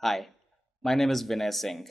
Hi, my name is Vinay Singh.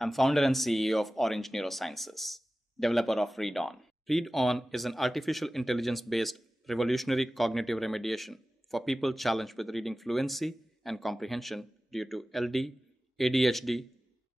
I'm founder and CEO of Orange Neurosciences, developer of ReadOn. ReadOn is an artificial intelligence based revolutionary cognitive remediation for people challenged with reading fluency and comprehension due to LD, ADHD,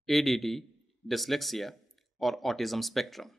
ADD, dyslexia, or autism spectrum.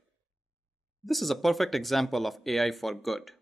This is a perfect example of AI for good.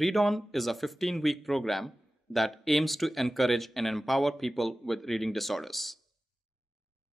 ReadOn is a 15 week program that aims to encourage and empower people with reading disorders.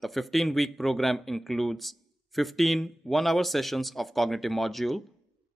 The 15 week program includes 15 one hour sessions of cognitive module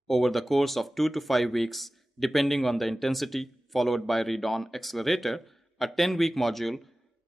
over the course of 2 to 5 weeks, depending on the intensity, followed by ReadOn Accelerator, a 10 week module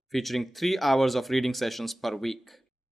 featuring 3 hours of reading sessions per week.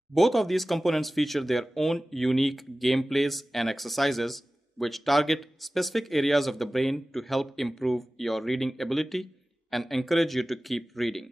Both of these components feature their own unique gameplays and exercises which target specific areas of the brain to help improve your reading ability and encourage you to keep reading.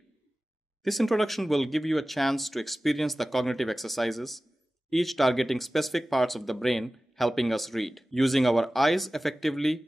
This introduction will give you a chance to experience the cognitive exercises, each targeting specific parts of the brain helping us read. Using our eyes effectively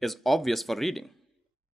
is obvious for reading.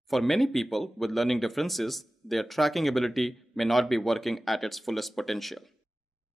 For many people with learning differences, their tracking ability may not be working at its fullest potential.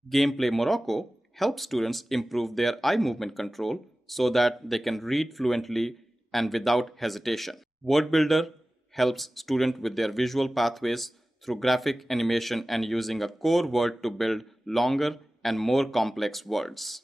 Gameplay Morocco helps students improve their eye movement control so that they can read fluently and without hesitation. Word Builder helps students with their visual pathways through graphic animation and using a core word to build longer and more complex words.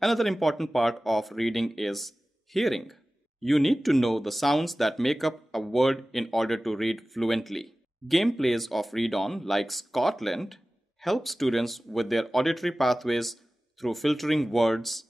Another important part of reading is hearing. You need to know the sounds that make up a word in order to read fluently. Gameplays of Read On, like Scotland, help students with their auditory pathways through filtering words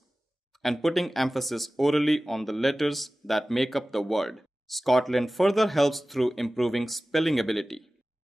and putting emphasis orally on the letters that make up the word. Scotland further helps through improving spelling ability.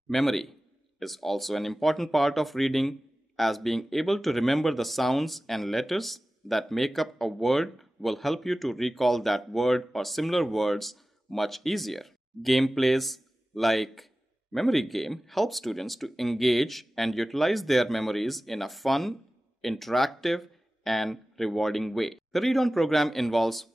Memory is also an important part of reading, as being able to remember the sounds and letters that make up a word will help you to recall that word or similar words much easier. Gameplays like Memory Game help students to engage and utilize their memories in a fun, interactive, and rewarding way. The read on program involves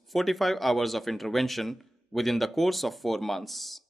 45 hours of intervention within the course of 4 months.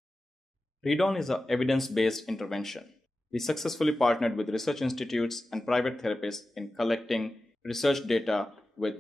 ReadOn is an evidence based intervention. We successfully partnered with research institutes and private therapists in collecting research data with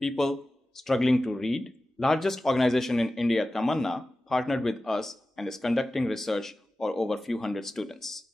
people struggling to read. Largest organization in India, Tamanna, partnered with us and is conducting research for over few hundred students.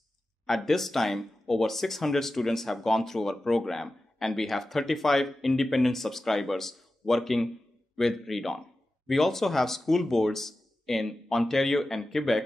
At this time, over 600 students have gone through our program and we have 35 independent subscribers working with ReadOn. We also have school boards in Ontario and Quebec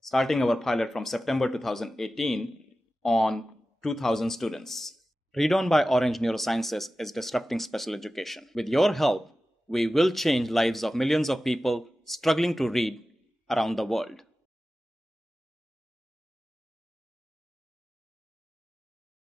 starting our pilot from September 2018 on 2000 students. ReadOn by Orange Neurosciences is disrupting special education. With your help, we will change lives of millions of people struggling to read around the world.